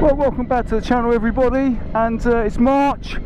Well, welcome back to the channel, everybody. And uh, it's March.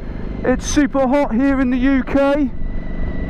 It's super hot here in the UK,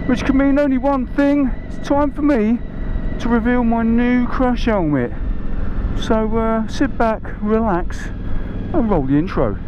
which can mean only one thing. It's time for me to reveal my new crash helmet. So uh, sit back, relax, and roll the intro.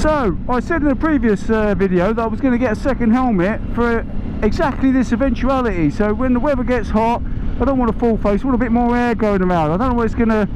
So, I said in a previous uh, video that I was going to get a second helmet for exactly this eventuality. So when the weather gets hot, I don't want a full face, I want a bit more air going around. I don't know whether it's going to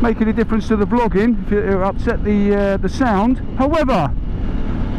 make any difference to the vlogging, if it upset the, uh, the sound. However,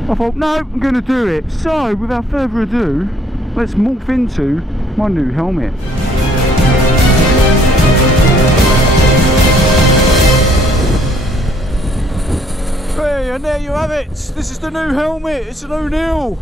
I thought, no, I'm going to do it. So, without further ado, let's morph into my new helmet. And there you have it. This is the new helmet. It's an O'Neal.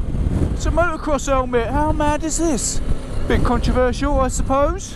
It's a motocross helmet. How mad is this? Bit controversial, I suppose.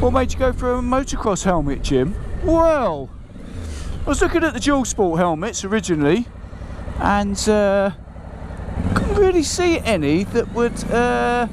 What made you go for a motocross helmet, Jim? Well, I was looking at the dual sport helmets originally, and uh, couldn't really see any that would uh,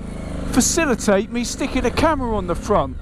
facilitate me sticking a camera on the front.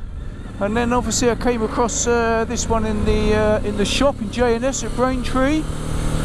And then obviously I came across uh, this one in the uh, in the shop in J&S at Braintree.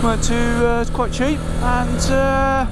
Went to uh, it's quite cheap and uh,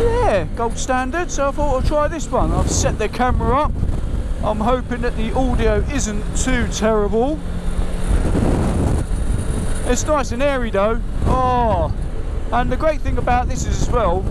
yeah, gold standard. So I thought I'll try this one. I've set the camera up. I'm hoping that the audio isn't too terrible. It's nice and airy though. Oh, and the great thing about this is as well,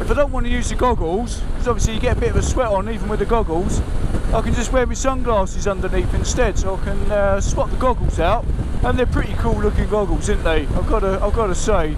if I don't want to use the goggles, because obviously you get a bit of a sweat on even with the goggles, I can just wear my sunglasses underneath instead, so I can uh, swap the goggles out. And they're pretty cool looking goggles, aren't they? I've got to, I've got to say,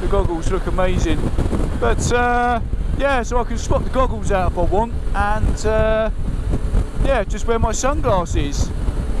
the goggles look amazing. But uh, yeah, so I can swap the goggles out if I want, and uh, yeah, just wear my sunglasses.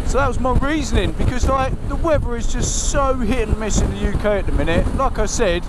So that was my reasoning, because like the weather is just so hit and miss in the UK at the minute. Like I said,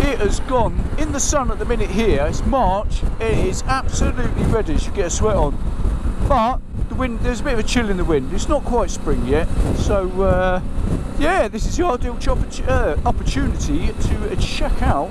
it has gone in the sun at the minute here. It's March. It is absolutely reddish. You get a sweat on. But the wind there's a bit of a chill in the wind. It's not quite spring yet. So uh, yeah this is the ideal uh, opportunity to check out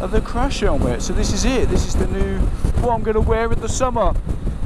the crash helmet. So this is it. This is the new what I'm going to wear in the summer.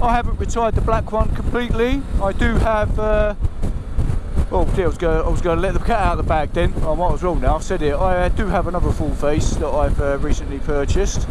I haven't retired the black one completely. I do have uh, Oh dear, I was, going, I was going to let the cat out of the bag then. I might as well now, I've said it. I do have another full face that I've uh, recently purchased.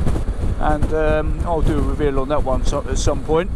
And um, I'll do a reveal on that one at some point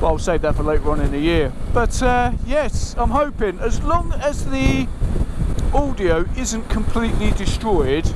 but I'll save that for later on in the year. But uh, yes, I'm hoping as long as the audio isn't completely destroyed,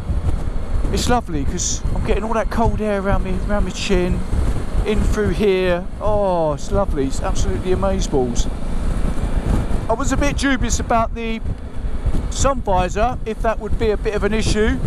it's lovely because I'm getting all that cold air around me, around my chin, in through here. Oh, it's lovely. It's absolutely amazeballs. I was a bit dubious about the sun visor, if that would be a bit of an issue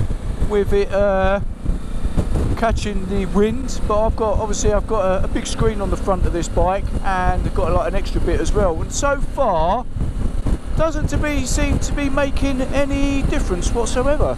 with it uh, catching the wind but I've got obviously I've got a, a, big screen on the front of this bike and I've got like an extra bit as well. And so far doesn't to be seem to be making any difference whatsoever.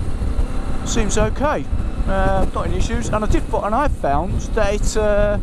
Seems okay. Uh, not any issues. And I did and I found that uh,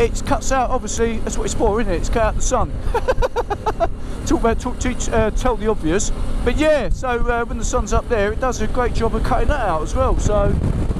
it cuts out obviously that's what it's for isn't it? It's cut out the sun. Talk about talk, teach uh, tell the obvious. But yeah so uh, when the sun's up there it does a great job of cutting that out as well. So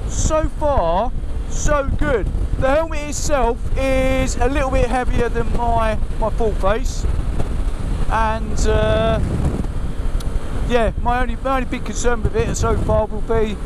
so far so good. The helmet itself is a little bit heavier than my my full face. And uh, yeah my only my only big concern with it so far will be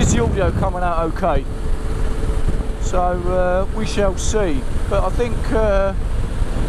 is the audio coming out okay so uh, we shall see. But I think uh,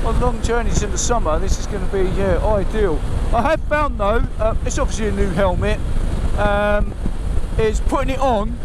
on long journeys in the summer this is going to be yeah ideal. I have found though uh, it's obviously a new helmet. Um, is putting it on.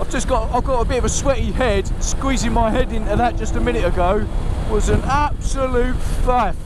I've just got I've got a bit of a sweaty head. Squeezing my head into that just a minute ago was an absolute faff.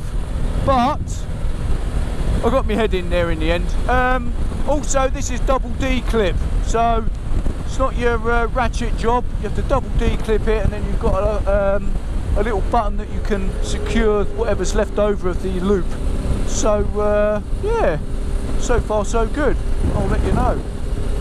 But I got my head in there in the end. Um, also this is double D clip. So not your uh, ratchet job. You have to double D clip it and then you've got a, um, a little button that you can secure whatever's left over of the loop. So uh, yeah. So far so good. I'll let you know.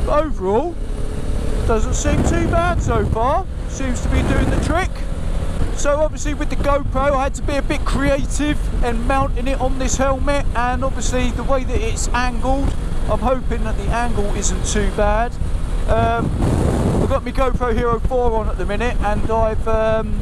But overall doesn't seem too bad so far. Seems to be doing the trick. So obviously with the GoPro I had to be a bit creative and mounting it on this helmet. And obviously the way that it's angled I'm hoping that the angle isn't too bad Um, I've got my GoPro Hero 4 on at the minute and I've um,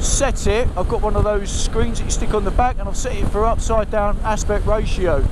set it, I've got one of those screens that you stick on the back and I've set it for upside down aspect ratio.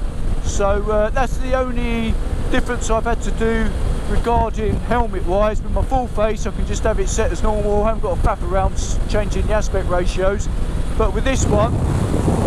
So uh, that's the only difference I've had to do regarding helmet wise. With my full face I can just have it set as normal, I haven't got to flap around changing the aspect ratios. But with this one,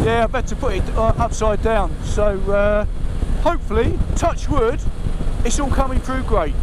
yeah I've had to put it uh, upside down. So uh, hopefully, touch wood, it's all coming through great.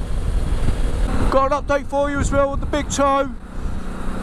Got an update for you as well with the big toe.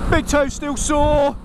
Big toe still sore.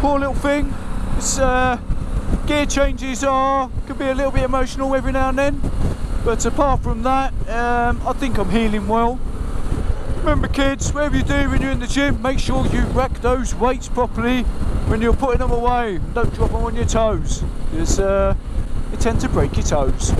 Poor little thing. It's uh, gear changes are can be a little bit emotional every now and then. But apart from that, um, I think I'm healing well. Remember kids, whatever you do when you're in the gym, make sure you rack those weights properly when you're putting them away. Don't drop them on your toes, because uh, you tend to break your toes.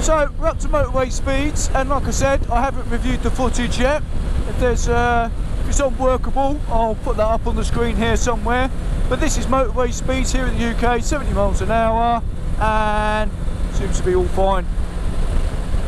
So we're up to motorway speeds, and like I said, I haven't reviewed the footage yet. If there's uh, if it's unworkable, I'll put that up on the screen here somewhere. But this is motorway speeds here in the UK, 70 miles an hour, and seems to be all fine.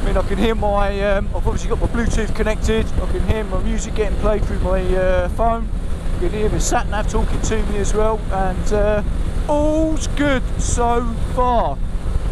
I mean, I can hear my, um, I've obviously got my Bluetooth connected, I can hear my music getting played through my uh, phone, I can hear my sat nav talking to me as well, and uh, all's good so far.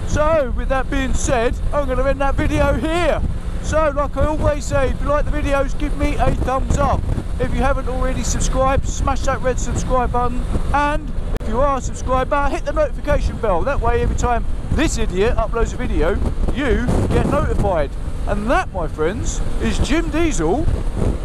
So, with that being said, I'm going to end that video here. So, like I always say, if you like the videos, give me a thumbs up. If you haven't already subscribed, smash that red subscribe button. And if you are a subscriber, hit the notification bell. That way, every time this idiot uploads a video, you get notified. And that, my friends, is Jim Diesel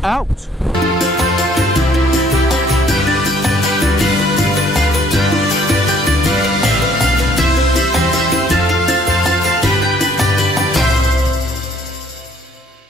out.